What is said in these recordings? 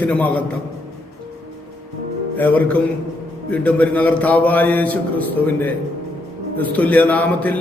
ദൈവത്തിന് മഹത്വം ഏവർക്കും വീണ്ടും വരുന്ന കർത്താവായ യേശു ക്രിസ്തുവിന്റെ ക്രിസ്തുല്യ നാമത്തിൽ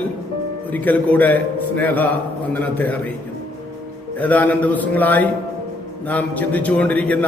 ഒരിക്കൽ കൂടെ സ്നേഹ വന്ദനത്തെ അറിയിക്കുന്നു. ഏതാനും ദിവസങ്ങളായി നാം ചിന്തിച്ചുകൊണ്ടിരിക്കുന്ന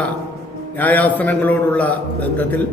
ന്യായാസനങ്ങളോടുള്ള ബന്ധത്തിൽ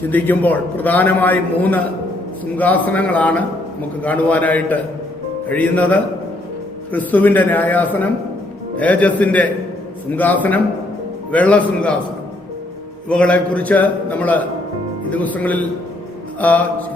ചിന്തിക്കുമ്പോൾ പ്രധാനമായും മൂന്ന് സിംഹാസനങ്ങളാണ് നമുക്ക് കാണുവാനായിട്ട് കഴിയുന്നത്. ക്രിസ്തുവിന്റെ ന്യായാസനം തേജസ്സിന്റെ സിംഹാസനം വെള്ള ഇവകളെ കുറിച്ച് നമ്മൾ ഈ ദിവസങ്ങളിൽ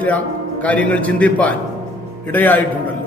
ചില കാര്യങ്ങൾ ചിന്തിപ്പാൻ ഇടയായിട്ടുണ്ടല്ലോ.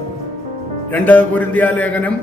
രണ്ട് കുരിന്തിയ ലേഖനം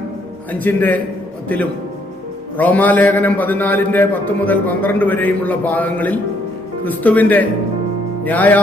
അഞ്ചിന്റെ പത്തിലും റോമാലേഖനം പതിനാലിന്റെ പത്ത് മുതൽ പന്ത്രണ്ട് വരെയുമുള്ള ഭാഗങ്ങളിൽ ക്രിസ്തുവിന്റെ ന്യായ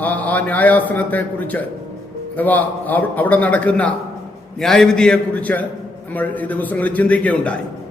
ആ- ന്യായാസനത്തെ കുറിച്ച് അഥവാ അവ- അവിടെ നടക്കുന്ന ന്യായവിധിയെക്കുറിച്ച് നമ്മൾ ഈ ദിവസങ്ങളിൽ ചിന്തിക്കുകയുണ്ടായി.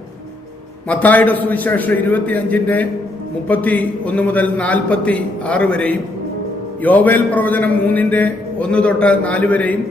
മത്തായുടെ സുവിശേഷം ഇരുപത്തി അഞ്ചിന്റെ മുപ്പത്തി ഒന്ന് മുതൽ നാൽപ്പത്തി ആറ് വരെയും യോവേൽ പ്രവചനം മൂന്നിന്റെ ഒന്ന് തൊട്ട് നാല് വരെയും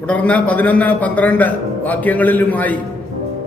തുടർന്ന് പതിനൊന്ന് പന്ത്രണ്ട് വാക്യങ്ങളിലുമായി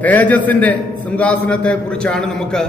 തേജസിന്റെ സിംഹാസനത്തെ കുറിച്ചാണ് നമുക്ക്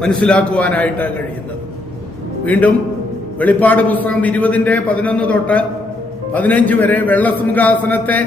മനസ്സിലാക്കുവാനായിട്ട് കഴിയുന്നത്. വീണ്ടും വെളിപ്പാട് പുസ്തകം ഇരുപതിന്റെ പതിനൊന്ന് തൊട്ട് പതിനഞ്ച് വരെ വെള്ളസിംഹാസനത്തെ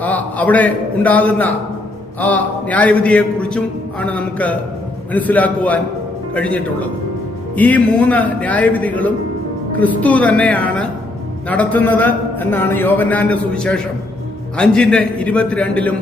സിംഹാസനത്തെ അവിടെ ഉണ്ടാകുന്ന ആ ന്യായവിധിയെക്കുറിച്ചും ആണ് നമുക്ക് മനസ്സിലാക്കുവാൻ കഴിഞ്ഞിട്ടുള്ളത്. ഈ മൂന്ന് ന്യായവിധികളും ക്രിസ്തു തന്നെയാണ് നടത്തുന്നത് എന്നാണ് യോവന്നാന്റെ സുവിശേഷം അഞ്ചിന്റെ ഇരുപത്തിരണ്ടിലും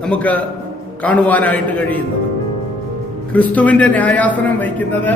നമുക്ക് കാണുവാനായിട്ട് കഴിയുന്നത്. ക്രിസ്തുവിന്റെ ന്യായാസനം വഹിക്കുന്നത്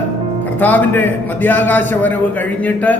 കർത്താവിന്റെ മധ്യാകാശ വരവ് കഴിഞ്ഞിട്ട്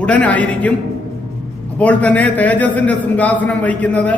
ഉടനായിരിക്കും. അപ്പോൾ തന്നെ തേജസിന്റെ സിംഹാസനം വഹിക്കുന്നത്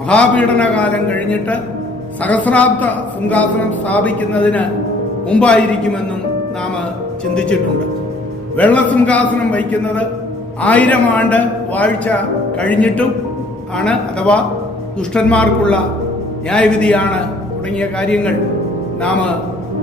മഹാപീഡനകാലം കഴിഞ്ഞിട്ട് സഹസ്രാബ്ദ സിംഹാസനം സ്ഥാപിക്കുന്നതിന് മുമ്പായിരിക്കുമെന്നും നാം ചിന്തിച്ചിട്ടുണ്ട്. വെള്ള സിംഹാസനം വഹിക്കുന്നത് ആയിരം ആണ്ട് വാഴ്ച കഴിഞ്ഞിട്ടും ആണ് അഥവാ ദുഷ്ടന്മാർക്കുള്ള ന്യായവിധിയാണ് തുടങ്ങിയ കാര്യങ്ങൾ നാം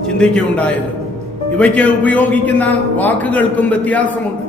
ചിന്തിക്കുകയുണ്ടായത്. ഇവയ്ക്ക് ഉപയോഗിക്കുന്ന വാക്കുകൾക്കും വ്യത്യാസമുണ്ട്.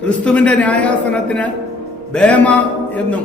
ക്രിസ്തുവിന്റെ ന്യായാസനത്തിന് ബേമ എന്നും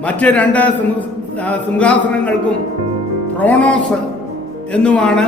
മറ്റ് രണ്ട് സിംഹാസനങ്ങൾക്കും ത്രോണോസ് എന്നുമാണ്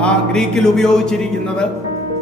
ആ ഗ്രീക്കിൽ ഉപയോഗിച്ചിരിക്കുന്നത്.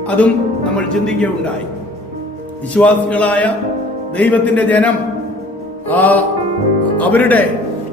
അതും നമ്മൾ ചിന്തിക്കുകയുണ്ടായി. വിശ്വാസികളായ ദൈവത്തിന്റെ ജനം ആ അവരുടെ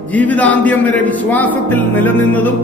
ജീവിതാന്ത്യം വരെ വിശ്വാസത്തിൽ നിലനിന്നതും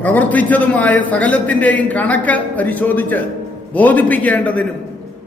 പ്രവർത്തിച്ചതുമായ സകലത്തിന്റെയും കണക്ക് പരിശോധിച്ച് ബോധിപ്പിക്കേണ്ടതിനും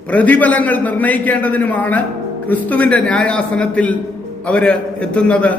പ്രതിഫലങ്ങൾ നിർണയിക്കേണ്ടതിനുമാണ് ക്രിസ്തുവിന്റെ ന്യായാസനത്തിൽ അവർ എത്തുന്നത്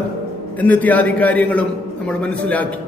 എന്നിത്യാദി കാര്യങ്ങളും നമ്മൾ മനസ്സിലാക്കി.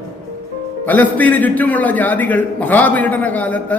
പലസ്തീന് ചുറ്റുമുള്ള ജാതികൾ മഹാപീഡന കാലത്ത്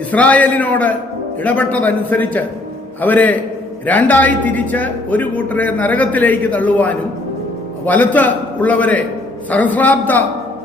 ഇസ്രായേലിനോട് ഇടപെട്ടതനുസരിച്ച് അവരെ രണ്ടായി തിരിച്ച് ഒരു കൂട്ടരെ നരകത്തിലേക്ക് തള്ളുവാനും വലത്ത് ഉള്ളവരെ സഹസ്രാബ്ദ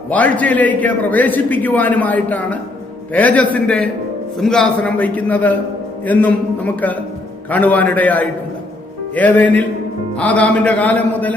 വാഴ്ചയിലേക്ക് പ്രവേശിപ്പിക്കുവാനുമായിട്ടാണ് തേജസിന്റെ സിംഹാസനം വയ്ക്കുന്നത് എന്നും നമുക്ക് കാണുവാനിടയായിട്ടുണ്ട്. ഏതേനിൽ ആദാമിന്റെ കാലം മുതൽ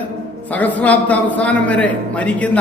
സഹസ്രാബ്ദ അവസാനം വരെ മരിക്കുന്ന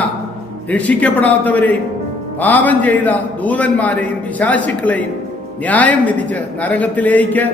രക്ഷിക്കപ്പെടാത്തവരെയും പാപം ചെയ്ത ദൂതന്മാരെയും പിശാശുക്കളെയും ന്യായം വിധിച്ച് നരകത്തിലേക്ക്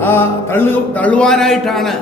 ആ തള്ളു തള്ളുവാനായിട്ടാണ്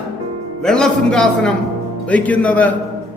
വെള്ളസിംഹാസനം വയ്ക്കുന്നത്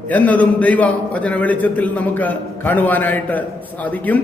എന്നതും ദൈവവചന വെളിച്ചത്തിൽ നമുക്ക് കാണുവാനായിട്ട് സാധിക്കും.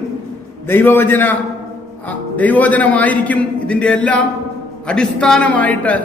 ദൈവവചന ദൈവവചനമായിരിക്കും ഇതിന്റെ എല്ലാം അടിസ്ഥാനമായിട്ട്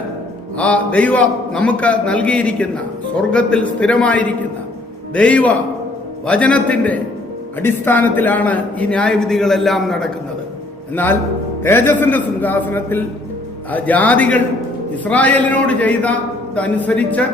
ആ ദൈവ നമുക്ക് നൽകിയിരിക്കുന്ന സ്വർഗത്തിൽ സ്ഥിരമായിരിക്കുന്ന ദൈവ വചനത്തിന്റെ അടിസ്ഥാനത്തിലാണ് ഈ ന്യായവിധികളെല്ലാം നടക്കുന്നത്. എന്നാൽ തേജസിന്റെ സിംഹാസനത്തിൽ ജാതികൾ ഇസ്രായേലിനോട് ചെയ്ത അനുസരിച്ച്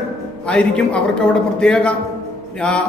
ആയിരിക്കും അവർക്ക് അവിടെ പ്രത്യേക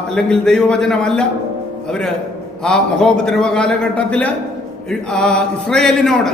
അല്ലെങ്കിൽ ദൈവവചനമല്ല. അവർ ആ മഹോപദ്രവ കാലഘട്ടത്തിൽ ഇസ്രയേലിനോട്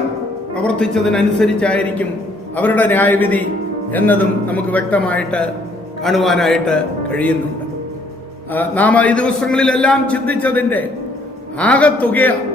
പ്രവർത്തിച്ചതിനനുസരിച്ചായിരിക്കും അവരുടെ ന്യായവിധി എന്നതും നമുക്ക് വ്യക്തമായിട്ട് കാണുവാനായിട്ട് കഴിയുന്നുണ്ട്. നാം ഈ ദിവസങ്ങളിലെല്ലാം ചിന്തിച്ചതിന്റെ ആകത്തുക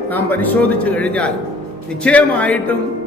നാം പരിശോധിച്ചു കഴിഞ്ഞാൽ നിശ്ചയമായിട്ടും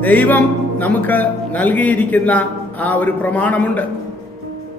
ദൈവം നമുക്ക് നൽകിയിരിക്കുന്ന ആ ഒരു പ്രമാണമുണ്ട്.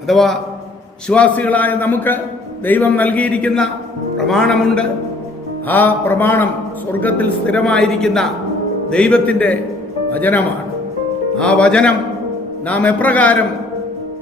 അഥവാ വിശ്വാസികളായ നമുക്ക് ദൈവം നൽകിയിരിക്കുന്ന പ്രമാണമുണ്ട്. ആ പ്രമാണം സ്വർഗത്തിൽ സ്ഥിരമായിരിക്കുന്ന ദൈവത്തിന്റെ വചനമാണ്. ആ വചനം നാം എപ്രകാരം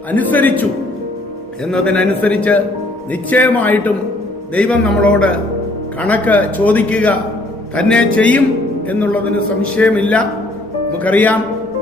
അനുസരിച്ചു എന്നതിനനുസരിച്ച് നിശ്ചയമായിട്ടും ദൈവം നമ്മളോട് കണക്ക് ചോദിക്കുക തന്നെ ചെയ്യും എന്നുള്ളതിന് സംശയമില്ല. നമുക്കറിയാം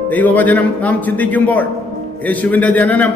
ദൈവവചനം നാം ചിന്തിക്കുമ്പോൾ യേശുവിന്റെ ജനനം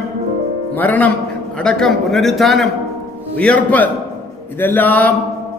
മരണം അടക്കം പുനരുത്ഥാനം ഉയർപ്പ് ഇതെല്ലാം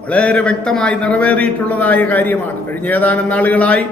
വളരെ വ്യക്തമായി നിറവേറിയിട്ടുള്ളതായ കാര്യമാണ്. കഴിഞ്ഞ ഏതാനും നാളുകളായി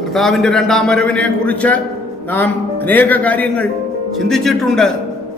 കർത്താവിന്റെ രണ്ടാം വരവിനെ കുറിച്ച് നാം അനേക കാര്യങ്ങൾ ചിന്തിച്ചിട്ടുണ്ട്.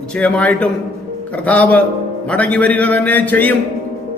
നിശ്ചയമായിട്ടും കർത്താവ് മടങ്ങി വരിക തന്നെ ചെയ്യും.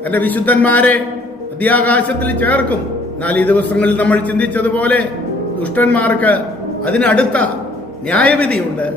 തന്റെ വിശുദ്ധന്മാരെ മധ്യാകാശത്തിൽ ചേർക്കും. എന്നാൽ ഈ ദിവസങ്ങളിൽ നമ്മൾ ചിന്തിച്ചതുപോലെ ദുഷ്ടന്മാർക്ക് അതിനടുത്ത ന്യായവിധിയുണ്ട്.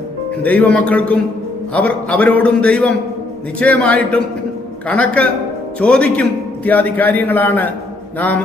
ദൈവമക്കൾക്കും അവർ അവരോടും ദൈവം നിശ്ചയമായിട്ടും കണക്ക് ചോദിക്കും. ഇത്യാദി കാര്യങ്ങളാണ് നാം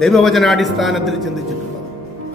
ദൈവവചനാടിസ്ഥാനത്തിൽ ചിന്തിച്ചിട്ടുള്ളത്.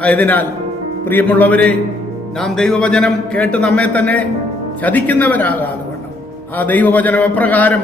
ആയതിനാൽ പ്രിയമുള്ളവരെ നാം ദൈവവചനം കേട്ട് നമ്മെ തന്നെ ചതിക്കുന്നവരാകാതെ ആ ദൈവവചനം എപ്രകാരം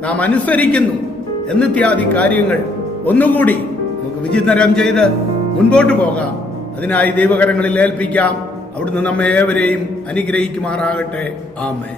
നാം അനുസരിക്കുന്നു എന്നിത്യാദി കാര്യങ്ങൾ ഒന്നുകൂടി നമുക്ക് വിചിന്തനം ചെയ്ത് മുൻപോട്ട് പോകാം. അതിനായി ദൈവകരങ്ങളിൽ ഏൽപ്പിക്കാം. അവിടുന്ന് നമ്മെ ഏവരെയും അനുഗ്രഹിക്കുമാറാകട്ടെ. ആമേ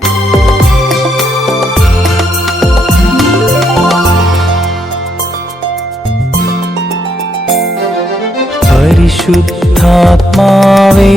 പരിശുദ്ധാത്മാവേ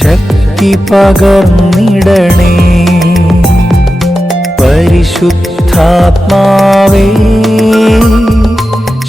ശക്തി പകർന്നിടണേ. പരിശുദ്ധാത്മാവേ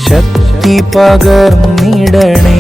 ശക്തി പകർന്നിടണേ.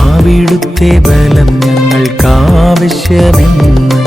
അവിടുത്തെ ബലം ഞങ്ങൾക്കാവശ്യമെന്ന്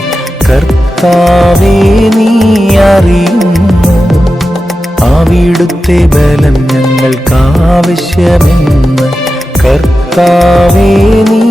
കർത്താവേ നീ അറിയുന്നു. അവിടുത്തെ ബലം ഞങ്ങൾക്കാവശ്യമെന്ന് കർത്താവേ നീ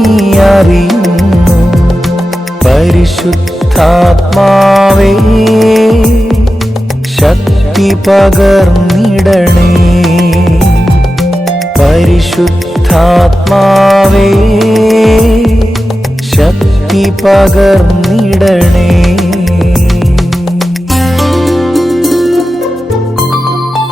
അറിയുന്നു. പരിശുദ്ധാത്മാവേ ശക്തി പകർന്നിടണേ. പരിശുദ്ധാത്മാവേ ശക്തി പകർന്നിടണേ.